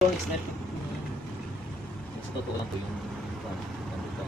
It's not. Sa totoo lang po yung ano ito.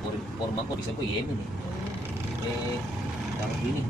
For- Forma ko, reason ko Yemen eh. Eh, dapat din eh.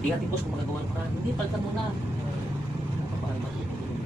Hindi natin boss kung magagawa ng paraan. Hindi, palitan mo na. Mo.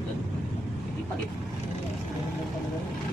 Ganun. Hindi palit.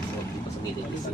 So, di pa sa Middle East.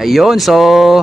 Ayun, so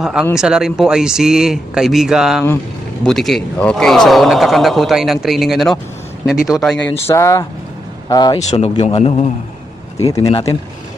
ang salarin po ay si kaibigang Butike. Okay, so nagkakandak po tayo ng training ano, no? Nandito tayo ngayon sa ay sunog yung ano. Sige, tingnan natin.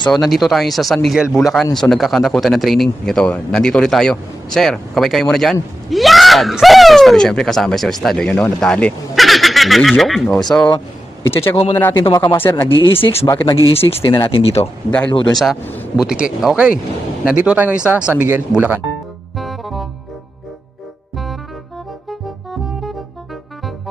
So nandito tayo sa San Miguel, Bulacan. So nagkakandak po tayo ng training. Ito, nandito ulit tayo. Sir, kabay kayo muna diyan. Yeah! Kasama si Ustad, syempre kasama si Ustad, yun no, nadali. Yun, no. So I-check ho muna natin ito mga kamaster. Nag-E6. Bakit nag-E6? Tingnan natin dito. Dahil ho doon sa butike. Okay. Nandito tayo ngayon sa San Miguel, Bulacan.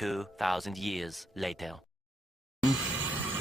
Two thousand years later.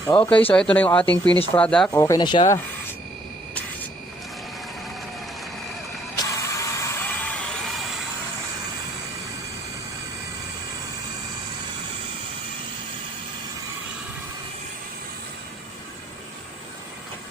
Okay, so ito na yung ating finished product. Okay na siya.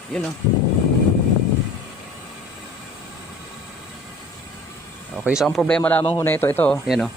Yun oh. Okay, so ang problema lamang ho na ito, ito, oh. yan oh.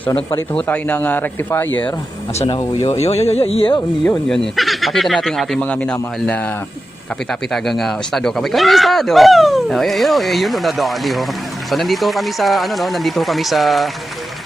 So nagpalit ho tayo ng ah, rectifier. Asa na ho yun? Yun, yun, yun, yun, yun, yun, yun. Pakita natin ang ating mga minamahal na kapitapitagang uh, estado. Kamay kayo estado. Oh, yun, yun, yun, yun, nadali ho. So nandito kami sa, ano no, nandito kami sa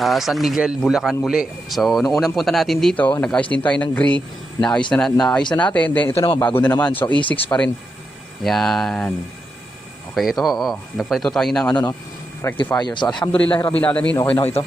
ah, San Miguel, Bulacan muli. So nung unang punta natin dito, nag-ayos din tayo ng gri. Naayos na, naayos na natin. Then ito naman, bago na naman. So E6 pa rin. Yan. Okay, ito ho. Oh. Nagpalit ho tayo ng ano no, rectifier. So alhamdulillah rabbil alamin, okay na ho ito.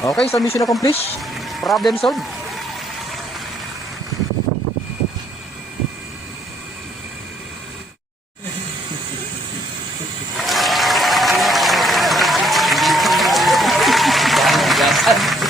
Okay, so mission accomplished. Problem solved. Yes.